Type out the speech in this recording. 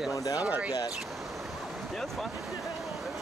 yeah. going down Sorry. like that. Yeah, it's fine.